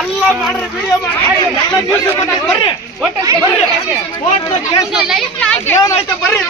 ಎಲ್ಲ ಮಾಡ್ರಿ ವಿಡಿಯೋ ಮಾಡಿ ಎಲ್ಲ ನ್ಯೂಸ್ ಬರ್ರಿ ಏನಾಯ್ತು ಬರ್ರಿ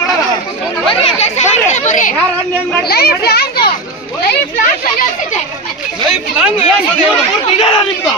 ನಿಮ್ದು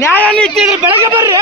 ನ್ಯಾಯ ನೀತಿ ಇದ್ರೆ ಬೆಳಗ್ಗೆ ಬರ್ರಿ.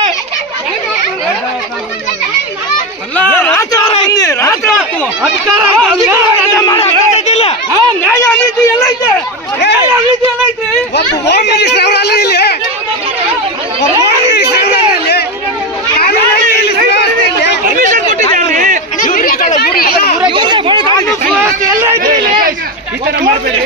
ಈ ತರ ಮಾಡ್ಬೇಡಿ.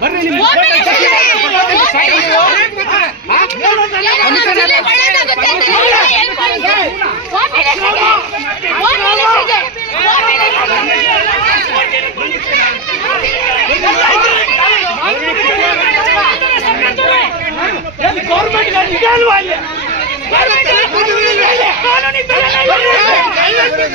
ಬರ್ರಿ ನಿಮ್ಗೆ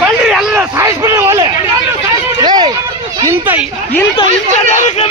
ಕಳ್ರಿ ಎಲ್ಲ ಸಾಯಿಸ್ಬಿಡ್ರಿ ಒಲೆ ಇಂತ ಇಂತ ಇಂತ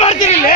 ಮಾಡ್ತೀರಿ ಇಲ್ಲಿ?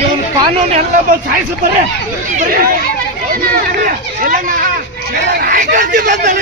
ಇವನ್ ಕಾನೂನು ಎಲ್ಲ ಬಂದು ಸಾಯಿಸು ಬರ್ರಿ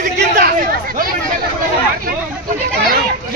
ಇದಕ್ಕಿಂತ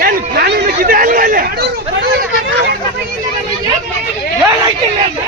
ಏನ್ ಕಾನೂನು ಇದೆ ಅಲ್ವಾ ಏನಾಯ್ತಿಲ್ಲ ಅಂತ?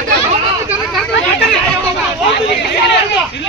ಕಳ್ಳರು ಕಳ್ಳರು ರಾತ್ರಿ ಹೊತ್ತು ಹೊರಡೋರು. ಬರ್ರಿ, ಆಯ್ಸ್ಬಿಡ್ರಿ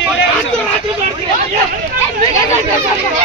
ಒಲೆ ಎಲ್ಲ. ಮುಗಿಸ್ಬಿಟ್ಟು ಹೋಗ್ಬಿಡ್ರಿ, ಅದು ಮುಗಿಸ್ಬಿಡ್ರಿ.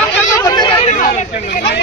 ಕಳ್ಳರು ಮಾಡ್ತಾರೆ ಅಂತ ಜಾಗದಲ್ಲಿ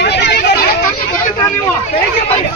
ಕಟ್ಟಾಗ ಕಳ್ಳರುಗಳು. ಕಾನೂನು ಇರ್ಬಲ್ಲಿ.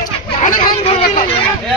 ಸರ್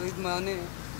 ಇದು ಮನೆ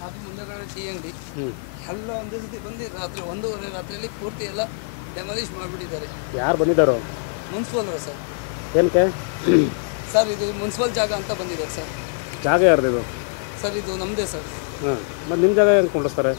ಅದು ಮುಂದೆಗಡೆ ಟೀ ಅಂಗಡಿ. ಎಲ್ಲ ಒಂದೇ ಸತಿ ಬಂದು ರಾತ್ರಿ ಒಂದೂವರೆ ರಾತ್ರಿಯಲ್ಲಿ ಪೂರ್ತಿ ಎಲ್ಲ ಡೆಮಾಲಿಷ್ ಮಾಡಿಬಿಟ್ಟಿದ್ದಾರೆ. ಯಾರು ಬಂದಿದ್ದಾರೆ? Municipal sir. ಏನಕ್ಕೆ? ಸರ್ ಇದು ಮುನ್ಸಿಪಲ್ ಜಾಗ ಅಂತ ಬಂದಿದ್ದಾರೆ ಸರ್. ಜಾಗ ಯಾರ್ದು ಇದು? ಸರ್ ಇದು ನಮ್ಮದೇ ಸರ್. ಹಾಂ ಮತ್ತು ನಿಮ್ಮ ಜಾಗ ಹೆಂಗೆ ಕೊಂಡಿಸ್ತಾರೆ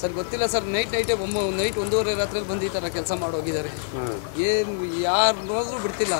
ಸರ್ ಗೊತ್ತಿಲ್ಲ ಸರ್ ನೈಟ್ ನೈಟೇ ಒಮ್ಮ ನೈಟ್ ಒಂದೂವರೆ ರಾತ್ರಿಯಲ್ಲಿ ಬಂದು ಈ ಥರ ಕೆಲಸ ಮಾಡೋಗಿದ್ದಾರೆ ಏನು ಯಾರು ನೋಡಿದ್ರು ಬಿಡ್ತಿಲ್ಲ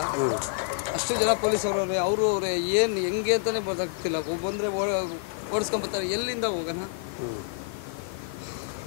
ಅಷ್ಟು ಜನ ಪೊಲೀಸ್ ಅವರವ್ರೆ ಅವರು ಅವರೇ ಏನು ಹೆಂಗೆ ಅಂತಲೇ ಗೊತ್ತಾಗ್ತಿಲ್ಲ ಬಂದರೆ ಓಡಿಸ್ಕೊಂಬರ್ತಾರೆ ಎಲ್ಲಿಂದ ಹೋಗೋಣ?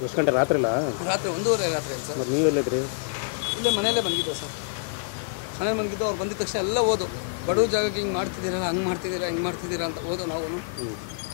ಎಷ್ಟು ಗಂಟೆ? ರಾತ್ರಿಲ್ಲ ರಾತ್ರಿ ಒಂದೂವರೆ ರಾತ್ರಿ ಸರ್. ನೀವು ನೀವೆಲ್ಲಿದ್ರಿ ಇಲ್ಲೇ ಮನೆಯಲ್ಲೇ ಬಂದಿದ್ದೆ ಸರ್. ಮನೆ ಬಂದಿದ್ದು ಅವ್ರು ಬಂದಿದ ತಕ್ಷಣ ಎಲ್ಲ ಓದು. ಬಡವ ಜಾಗಕ್ಕೆ ಹಿಂಗೆ ಮಾಡ್ತಿದ್ದೀರಲ್ಲ ಹಂಗೆ ಮಾಡ್ತಿದ್ದೀರಾ ಹಿಂಗೆ ಮಾಡ್ತಿದ್ದೀರಾ ಅಂತ ಓದು ನಾವು.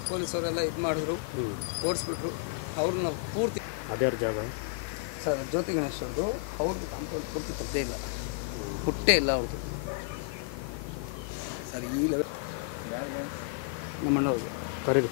ಪೊಲೀಸವರೆಲ್ಲ ಇದು ಮಾಡಿದ್ರು ಓಡಿಸ್ಬಿಟ್ರು. ಅವ್ರನ್ನ ಪೂರ್ತಿ ಅದ್ಯಾರ ಜಾಗ? ಸರ್ ಜ್ಯೋತಿ ಗಣೇಶ್ ಅವ್ರದ್ದು ಅವ್ರದ್ದು ಕಾಂಪೌಂಡ್ ಪೂರ್ತಿ ತೆಗ್ದೇ ಇಲ್ಲ. ಹುಟ್ಟೇ ಇಲ್ಲ ಅವ್ರದ್ದು ಸರ್ ಈ ಲೆವೆಲ್ ನಮ್ಮ ಅಣ್ಣವ್ರಿಗೆ ಕರೀರಿ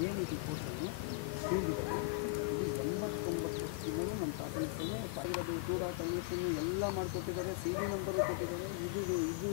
ಏನಿದೆ ಕೂಟಲ್ಲಿ ಎಂಬತ್ತೊಂಬತ್ತು ವರ್ಷದಿಂದಲೂ ನಮ್ಮ ಹೆಸರು ಸಾವಿರದ ದೂರ ಕನ್ವೆನ್ಷನ್ ಎಲ್ಲ ಮಾಡಿಕೊಟ್ಟಿದ್ದಾರೆ ಸಿ ಡಿ ನಂಬರ್ ಕೊಟ್ಟಿದ್ದಾರೆ ಇದು ಇದು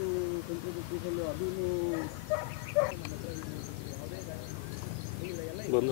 ಕಂಟ್ರಿಬ್ಯೂಷನ್ ಅದೂ ಬಂದ?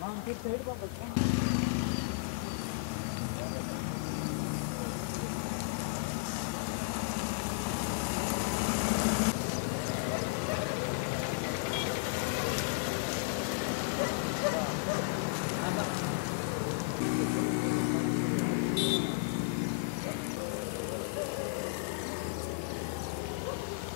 ना